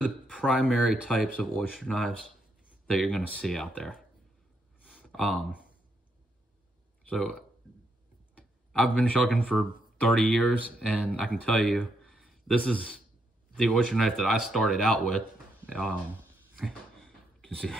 The primary types of oyster knives that you're gonna see out there. Um, so I've been shucking for 30 years and I can tell you, this is the oyster knife that I started out with. Um, you can see,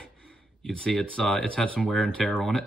you can see it's, uh, it's had some wear and tear on it.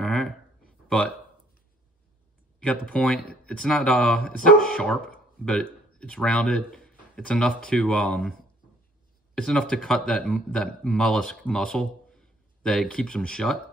All right. But you got the point. It's not, uh, it's not sharp, but it's rounded. It's enough to, um, it's enough to cut that, that mollusk muscle that keeps them shut.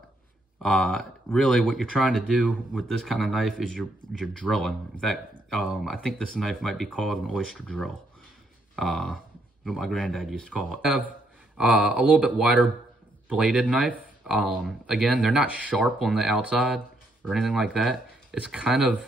Uh, really what you're trying to do with this kind of knife is you're, you're drilling. In fact, um, I think this knife might be called an oyster drill. Uh, what my granddad used to call it. I have uh, a little bit wider bladed knife. Um, again, they're not sharp on the outside or anything like that. It's kind of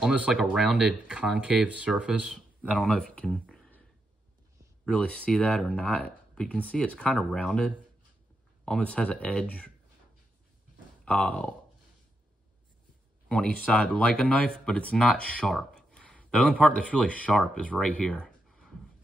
almost like a rounded concave surface. I don't know if you can really see that or not, but you can see it's kind of rounded. Almost has an edge uh, on each side like a knife, but it's not sharp. The only part that's really sharp is right here.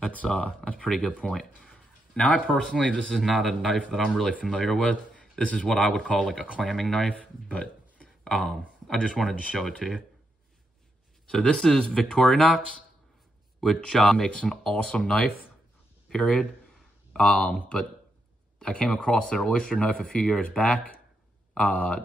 That's uh, that's pretty good point. Now, I personally, this is not a knife that I'm really familiar with. This is what I would call like a clamming knife, but um, I just wanted to show it to you. So this is Victorinox, which uh, makes an awesome knife, period. Um, but I came across their oyster knife a few years back uh,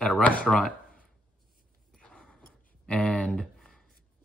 at a restaurant and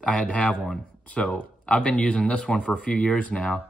I had to have one. So I've been using this one for a few years now.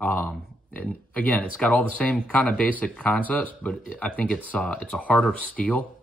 Um, and again, it's got all the same kind of basic concepts, but I think it's uh, it's a harder steel.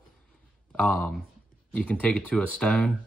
Um, you can take it to a stone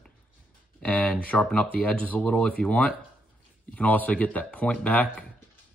and sharpen up the edges a little if you want. You can also get that point back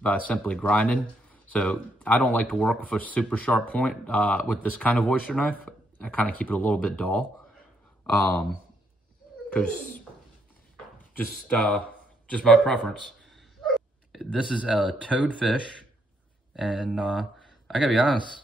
by simply grinding. So I don't like to work with a super sharp point uh, with this kind of oyster knife. I kind of keep it a little bit dull. Um, cause just, uh, just my preference. This is a toadfish and, uh, I gotta be honest,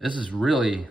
this has really,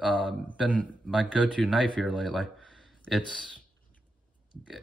uh, been my go-to knife here lately. It's,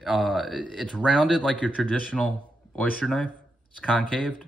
uh, it's rounded like your traditional oyster knife. It's concaved.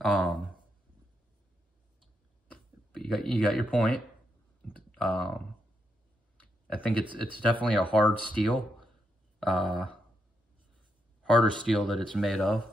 Um, you got you got your point. Um, I think it's it's definitely a hard steel, uh, harder steel that it's made of.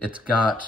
It's got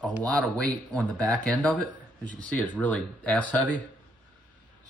a lot of weight on the back end of it. As you can see, it's really ass heavy.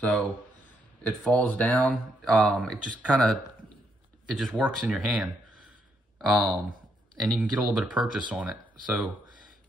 So it falls down. Um, it just kind of, it just works in your hand. Um, and you can get a little bit of purchase on it. So,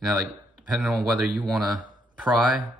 you know, like depending on whether you want to pry.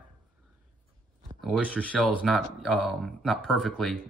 The oyster shell is not, um, not perfectly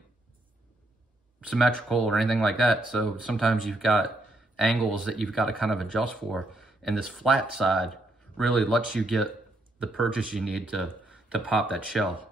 symmetrical or anything like that. So sometimes you've got angles that you've got to kind of adjust for. And this flat side really lets you get the purchase you need to, to pop that shell.